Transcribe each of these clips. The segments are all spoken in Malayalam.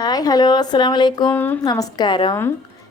ഹായ് ഹലോ അസ്സാം വലൈക്കും നമസ്കാരം.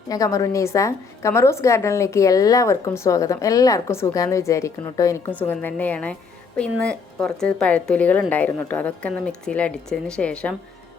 ഞാൻ കമറുന്നീസ കമറൂസ് ഗാർഡനിലേക്ക് എല്ലാവർക്കും സ്വാഗതം. എല്ലാവർക്കും സുഖമെന്ന് വിചാരിക്കുന്നു കേട്ടോ എനിക്കും സുഖം തന്നെയാണ്. അപ്പോൾ ഇന്ന് കുറച്ച് പഴത്തൊലികൾ ഉണ്ടായിരുന്നു കേട്ടോ അതൊക്കെ ഒന്ന് മിക്സിയിൽ അടിച്ചതിന് ശേഷം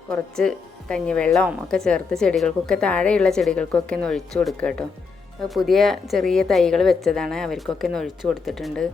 കുറച്ച് കഞ്ഞിവെള്ളവും ഒക്കെ ചേർത്ത് ചെടികൾക്കൊക്കെ താഴെയുള്ള ചെടികൾക്കൊക്കെ ഒന്ന് ഒഴിച്ചു കൊടുക്കുക കേട്ടോ അപ്പോൾ പുതിയ ചെറിയ തൈകൾ വെച്ചതാണ്. അവർക്കൊക്കെ ഒന്ന് ഒഴിച്ചു കൊടുത്തിട്ടുണ്ട്.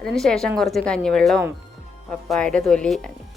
അതിന് ശേഷം കുറച്ച് കഞ്ഞിവെള്ളവും പപ്പായയുടെ തൊലി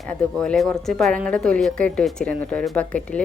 അതുപോലെ കുറച്ച് പഴങ്ങളുടെ തൊലിയൊക്കെ ഇട്ട് വെച്ചിരുന്നു കേട്ടോ ഒരു ബക്കറ്റിൽ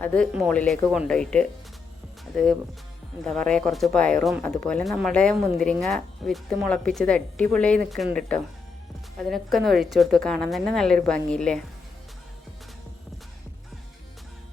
അത് മുകളിലേക്ക് കൊണ്ടുപോയിട്ട് അത് എന്താ പറയുക കുറച്ച് പയറും അതുപോലെ നമ്മുടെ മുന്തിരിങ്ങ വിത്ത് മുളപ്പിച്ചത് അടിപൊളിയായി നിൽക്കുന്നുണ്ട് കേട്ടോ അതിനൊക്കെ ഒന്ന് ഒഴിച്ചു കൊടുത്തു കാണാൻ തന്നെ നല്ലൊരു ഭംഗിയില്ലേ?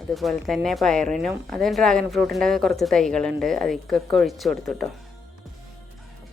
അതുപോലെ തന്നെ പയറിനും അത് ഡ്രാഗൺ ഫ്രൂട്ടിന്റെ കുറച്ച് തൈകളുണ്ട് അതിക്കൊക്കെ ഒഴിച്ചു കൊടുത്തു കേട്ടോ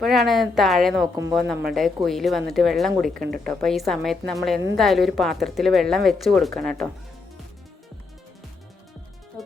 അപ്പോഴാണ് താഴെ നോക്കുമ്പോൾ നമ്മുടെ കുയിൽ വന്നിട്ട് വെള്ളം കുടിക്കുന്നുണ്ട് കേട്ടോ അപ്പോൾ ഈ സമയത്ത് നമ്മൾ എന്തായാലും ഒരു പാത്രത്തിൽ വെള്ളം വെച്ച് കൊടുക്കണം കേട്ടോ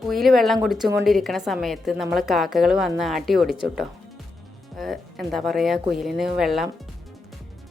കുയിൽ വെള്ളം കുടിച്ചുകൊണ്ടിരിക്കുന്ന സമയത്ത് നമ്മൾ കാക്കകൾ വന്ന് ആട്ടി ഓടിച്ചു കേട്ടോ എന്താ പറയുക കുയിലിന് വെള്ളം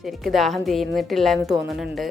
ശരിക്കും ദാഹം തീർന്നിട്ടില്ല എന്ന് തോന്നുന്നുണ്ട്.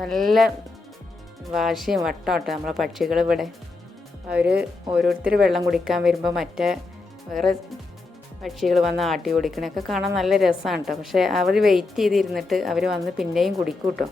നല്ല വാശിയും വട്ടം കേട്ടോ നമ്മളെ പക്ഷികൾ ഇവിടെ. അവർ ഓരോരുത്തർ വെള്ളം കുടിക്കാൻ വരുമ്പോൾ മറ്റേ വേറെ പക്ഷികൾ വന്ന് ആട്ടി ഓടിക്കണൊക്കെ കാണാൻ നല്ല രസമാണ് കേട്ടോ പക്ഷേ അവർ വെയിറ്റ് ചെയ്തിരുന്നിട്ട് അവർ വന്ന് പിന്നെയും കുടിക്കും കേട്ടോ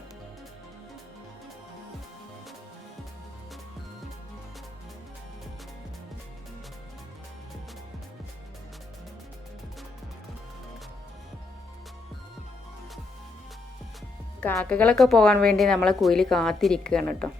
കാക്കകളൊക്കെ പോകാൻ വേണ്ടി നമ്മളെ കുയിൽ കാത്തിരിക്കുകയാണ് കേട്ടോ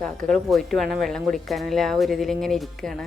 കാക്കകൾ പോയിട്ട് വേണം വെള്ളം കുടിക്കാനുള്ള ആ ഒരു ഇതിലിങ്ങനെ ഇരിക്കുകയാണ്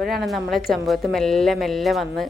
അപ്പോഴാണ് നമ്മളെ ചെമ്പകത്ത് മെല്ലെ മെല്ലെ വന്ന്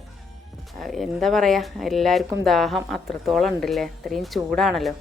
എന്താ പറയുക എല്ലാവർക്കും ദാഹം അത്രത്തോളം ഉണ്ടല്ലേ? അത്രയും ചൂടാണല്ലോ.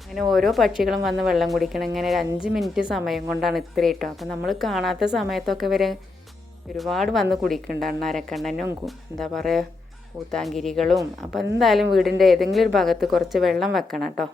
അങ്ങനെ ഓരോ പക്ഷികളും വന്ന് വെള്ളം കുടിക്കണം ഇങ്ങനെ ഒരു അഞ്ച് മിനിറ്റ് സമയം കൊണ്ടാണ് ഇത്ര കേട്ടോ. അപ്പം നമ്മൾ കാണാത്ത സമയത്തൊക്കെ ഇവർ ഒരുപാട് വന്ന് കുടിക്കുന്നുണ്ട് അണ്ണാരക്കണ്ണനും എന്താ പറയുക കൂത്താങ്കിരികളും. അപ്പോൾ എന്തായാലും വീടിന്റെ ഏതെങ്കിലും ഒരു ഭാഗത്ത് കുറച്ച് വെള്ളം വെക്കണം കേട്ടോ.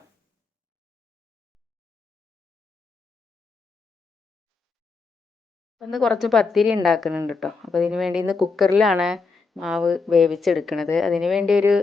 ഒന്ന് കുറച്ച് പത്തിരി ഉണ്ടാക്കുന്നുണ്ട് കേട്ടോ അപ്പോൾ അതിന് വേണ്ടി ഇന്ന് കുക്കറിലാണ് മാവ് വേവിച്ചെടുക്കുന്നത് അതിന് വേണ്ടി ഒരു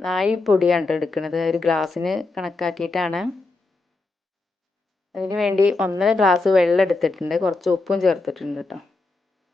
നാഴി പൊടിയാണ് എടുക്കുന്നത് ഒരു ഗ്ലാസ്സിന് കണക്കാക്കിയിട്ടാണ്. അതിന് വേണ്ടി ഒന്നര ഗ്ലാസ് വെള്ളം എടുത്തിട്ടുണ്ട്. കുറച്ച് ഉപ്പും ചേർത്തിട്ടുണ്ട് കേട്ടോ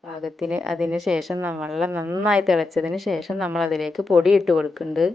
പാകത്തിന് അതിന് ശേഷം വെള്ളം നന്നായി തിളച്ചതിന് ശേഷം നമ്മൾ അതിലേക്ക് പൊടി ഇട്ട് കൊടുക്കുന്നുണ്ട്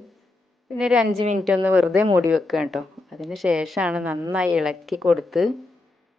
പിന്നെ ഒരു അഞ്ച് മിനിറ്റ് ഒന്ന് വെറുതെ മൂടി വെക്കുക കേട്ടോ അതിന് ശേഷമാണ് നന്നായി ഇളക്കി കൊടുത്ത്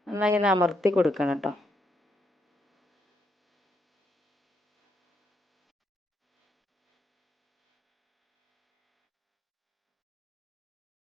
നന്നായി ഒന്ന് അമർത്തി കൊടുക്കണം കേട്ടോ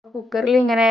കുക്കറിൽ ഇങ്ങനെ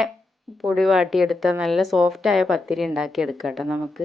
പൊടി വാട്ടിയെടുത്ത നല്ല സോഫ്റ്റായ പത്തിരി ഉണ്ടാക്കിയെടുക്കാം കേട്ടോ നമുക്ക്.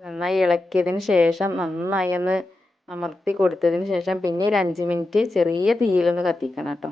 നന്നായി ഇളക്കിയതിന് ശേഷം നന്നായി ഒന്ന് അമർത്തി കൊടുത്തതിന് ശേഷം പിന്നെ ഒരു അഞ്ച് മിനിറ്റ് ചെറിയ തീയിലൊന്ന് കത്തിക്കണം കേട്ടോ.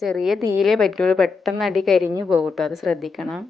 ചെറിയ തീയിലേ പറ്റുള്ളൂ. പെട്ടെന്ന് അടി കരിഞ്ഞു പോകും അത് ശ്രദ്ധിക്കണം.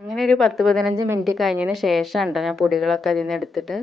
അങ്ങനെ ഒരു പത്ത് പതിനഞ്ച് മിനിറ്റ് കഴിഞ്ഞതിന് ശേഷം ഉണ്ടോ ഞാൻ പൊടികളൊക്കെ അതിൽ നിന്ന് എടുത്തിട്ട്?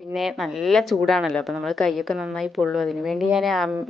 പിന്നെ നല്ല ചൂടാണല്ലോ. അപ്പോൾ നമ്മൾ കൈയൊക്കെ നന്നായി പൊള്ളും. അതിന് വേണ്ടി ഞാൻ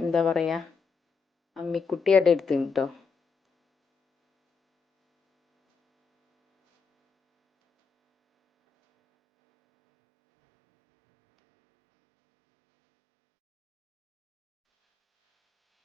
എന്താ പറയുക അമ്മിക്കുട്ടിയായിട്ട് എടുത്തു കേട്ടോ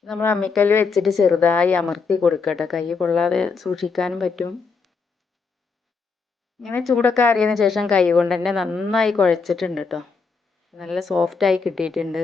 നമ്മൾ അമ്മിക്കല്ല് വെച്ചിട്ട് ചെറുതായി അമർത്തി കൊടുക്കട്ടെ. കൈ കൊള്ളാതെ സൂക്ഷിക്കാനും പറ്റും. ഇങ്ങനെ ചൂടൊക്കെ ആറിയതിന് ശേഷം കൈ കൊണ്ട് തന്നെ നന്നായി കുഴച്ചിട്ടുണ്ട് കേട്ടോ നല്ല സോഫ്റ്റായി കിട്ടിയിട്ടുണ്ട്.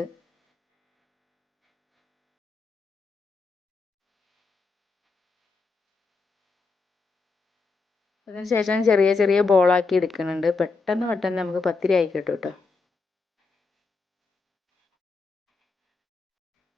അതിനുശേഷം ചെറിയ ചെറിയ ബോളാക്കി എടുക്കുന്നുണ്ട്. പെട്ടെന്ന് പെട്ടെന്ന് നമുക്ക് പത്തിരി ആയി കിട്ടും കേട്ടോ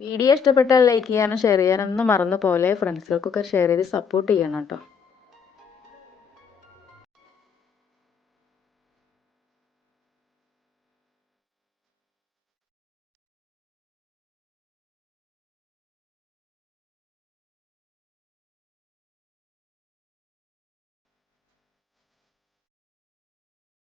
വീഡിയോ ഇഷ്ടപ്പെട്ടാൽ ലൈക്ക് ചെയ്യാനും ഷെയർ ചെയ്യാനൊന്നും മറന്നു പോലെ ഫ്രണ്ട്സുകൾക്കൊക്കെ ഷെയർ ചെയ്ത് സപ്പോർട്ട് ചെയ്യണം കേട്ടോ.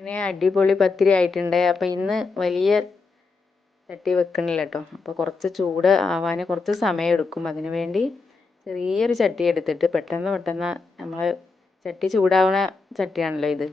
അങ്ങനെ അടിപൊളി പത്തിരി ആയിട്ടുണ്ട്. അപ്പോൾ ഇന്ന് വലിയ ചട്ടി വെക്കണില്ല കേട്ടോ അപ്പോൾ കുറച്ച് ചൂട് ആവാൻ കുറച്ച് സമയം എടുക്കും. അതിന് വേണ്ടി ചെറിയൊരു ചട്ടി എടുത്തിട്ട് പെട്ടെന്ന് പെട്ടെന്ന് നമ്മൾ ചട്ടി ചൂടാവുന്ന ചട്ടിയാണല്ലോ ഇത്.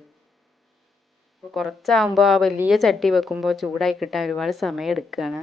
അപ്പോൾ കുറച്ചാകുമ്പോൾ ആ വലിയ ചട്ടി വെക്കുമ്പോൾ ചൂടായി കിട്ടാൻ ഒരുപാട് സമയം എടുക്കുകയാണ്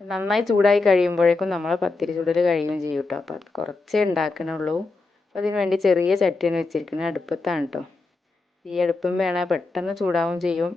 നന്നായി ചൂടായി കഴിയുമ്പോഴേക്കും നമ്മൾ പത്തിരി ചൂടൽ കഴിയുകയും ചെയ്യും കേട്ടോ അപ്പോൾ കുറച്ചേ ഉണ്ടാക്കണുള്ളൂ. അപ്പോൾ അതിന് വേണ്ടി ചെറിയ ചട്ടിയാണ് വെച്ചിരിക്കുന്നത് അടുപ്പത്താണ് കേട്ടോ ഈ അടുപ്പം വേണേൽ പെട്ടെന്ന് ചൂടാവും ചെയ്യും.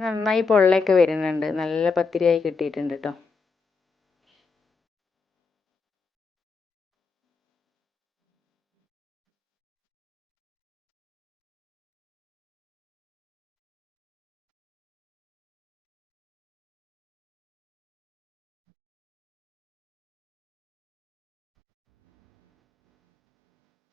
നന്നായി പൊള്ളയൊക്കെ വരുന്നുണ്ട്. നല്ല പത്തിരിയായി കിട്ടിയിട്ടുണ്ട് കേട്ടോ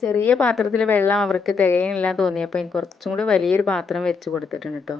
ചെറിയ പാത്രത്തിൽ വെള്ളം അവർക്ക് തികയില്ല തോന്നിയപ്പോൾ എനിക്ക് കുറച്ചും കൂടി വലിയൊരു പാത്രം വെച്ച് കൊടുത്തിട്ടുണ്ട് കേട്ടോ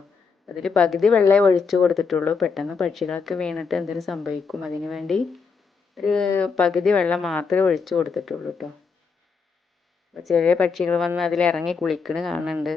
അതിൽ പകുതി വെള്ളമേ ഒഴിച്ചു കൊടുത്തിട്ടുള്ളൂ. പെട്ടെന്ന് പക്ഷികൾക്ക് വീണിട്ട് എന്തെങ്കിലും സംഭവിക്കും. അതിനു വേണ്ടി ഒരു പകുതി വെള്ളം മാത്രമേ ഒഴിച്ചു കൊടുത്തിട്ടുള്ളൂ കേട്ടോ ചെറിയ പക്ഷികൾ വന്ന് അതിൽ ഇറങ്ങി കുളിക്കണ കാണുന്നുണ്ട്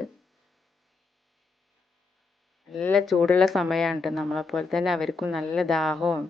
നല്ല ചൂടുള്ള സമയമാണ് കേട്ടോ നമ്മളെപ്പോലെ തന്നെ അവർക്കും നല്ല ദാഹവും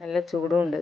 നല്ല ചൂടും ഉണ്ട്.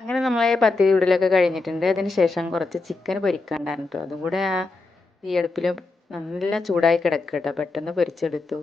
അങ്ങനെ നമ്മളെ പത്തിരി ഉരുളൊക്കെ കഴിഞ്ഞിട്ടുണ്ട്. അതിന് ശേഷം കുറച്ച് ചിക്കൻ പൊരിക്കാണ്ടായിരുന്നു കേട്ടോ അതും കൂടെ ആ തീയടുപ്പിൽ നല്ല ചൂടായി കിടക്കുക കേട്ടോ പെട്ടെന്ന് പൊരിച്ചെടുത്തു.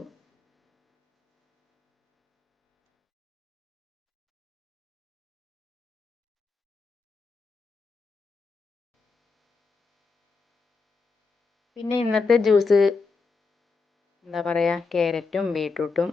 പിന്നെ ഇന്നത്തെ ജ്യൂസ് എന്താ പറയുക ക്യാരറ്റും ബീട്രൂട്ടും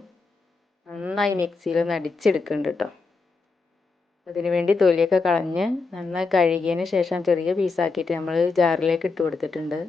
നന്നായി മിക്സിയിൽ ഒന്ന് അടിച്ചെടുക്കുന്നുണ്ട് കേട്ടോ അതിന് വേണ്ടി തൊലിയൊക്കെ കളഞ്ഞ് നന്നായി കഴുകിയതിന് ശേഷം ചെറിയ പീസാക്കിയിട്ട് നമ്മൾ ജാറിലേക്ക് ഇട്ട് കൊടുത്തിട്ടുണ്ട്.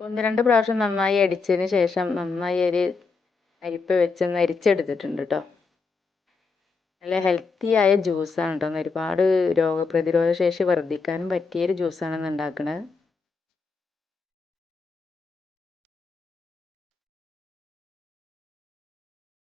ഒന്ന് രണ്ട് പ്രാവശ്യം നന്നായി അടിച്ചതിന് ശേഷം നന്നായി ഒരു അരിപ്പ വെച്ചൊന്ന് അരിച്ചെടുത്തിട്ടുണ്ട് കേട്ടോ നല്ല ഹെൽത്തി ആയ ജ്യൂസാണ് കേട്ടോ ഒരുപാട് രോഗപ്രതിരോധ ശേഷി വർദ്ധിക്കാനും പറ്റിയൊരു ജ്യൂസാണ് ഇന്ന്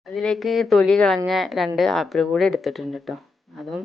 അതിലേക്ക് തൊലി കളഞ്ഞ രണ്ട് ആപ്പിൾ കൂടി എടുത്തിട്ടുണ്ട് കേട്ടോ അതും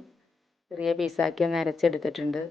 ചെറിയ പീസാക്കി ഒന്ന് അരച്ചെടുത്തിട്ടുണ്ട്.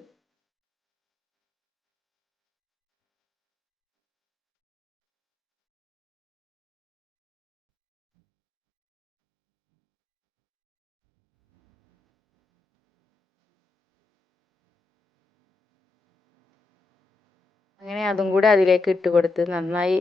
അങ്ങനെ അതും കൂടെ അതിലേക്ക് ഇട്ട് കൊടുത്ത് നന്നായി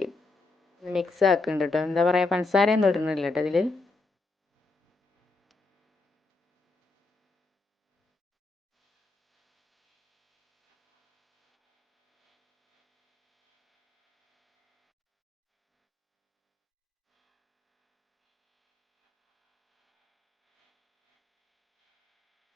മിക്സ് ആക്കുന്നുണ്ട് കേട്ടോ എന്താ പറയുക പഞ്ചസാരയൊന്നും ഇടുന്നില്ല കേട്ടോ ഇതിൽ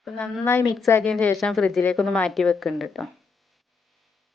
നന്നായി മിക്സ് ആക്കിയതിന് ശേഷം ഫ്രിഡ്ജിലേക്കൊന്ന് മാറ്റി വെക്കുന്നുണ്ട് കേട്ടോ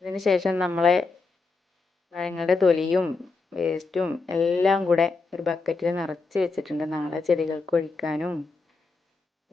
അതിന് ശേഷം നമ്മളെ പഴങ്ങളുടെ തൊലിയും വേസ്റ്റും എല്ലാം കൂടെ ഒരു ബക്കറ്റിൽ നിറച്ച് വെച്ചിട്ടുണ്ട്. നാളെ ചെടികൾക്ക് ഒഴിക്കാനും.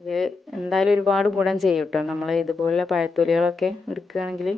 ഇത് എന്തായാലും ഒരുപാട് ഗുണം ചെയ്യും കേട്ടോ നമ്മൾ ഇതുപോലുള്ള പഴത്തൊലികളൊക്കെ എടുക്കുകയാണെങ്കിൽ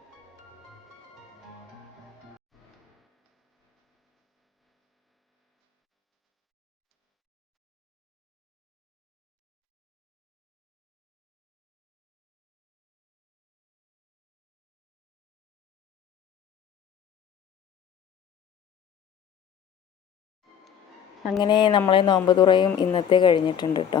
അങ്ങനെ നമ്മളെ നോമ്പ് തുറയും ഇന്നത്തെ കഴിഞ്ഞിട്ടുണ്ട് കേട്ടോ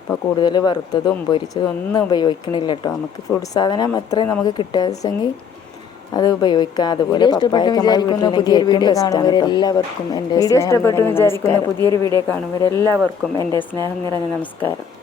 അപ്പോൾ കൂടുതൽ വറുത്തതും പൊരിച്ചതും ഒന്നും ഉപയോഗിക്കണില്ല കേട്ടോ നമുക്ക് ഫ്രൂട്ട് സാധനം എത്രയും നമുക്ക് കിട്ടാതെങ്കിൽ അത് ഉപയോഗിക്കാം. അതുപോലെ വിചാരിക്കുന്ന. പുതിയൊരു വീഡിയോ എല്ലാവർക്കും എന്റെ വീഡിയോ ഇഷ്ടപ്പെട്ടു വിചാരിക്കുന്ന. പുതിയൊരു വീഡിയോ കാണുമ്പോൾ എല്ലാവർക്കും എന്റെ സ്നേഹം നിറഞ്ഞ നമസ്കാരം.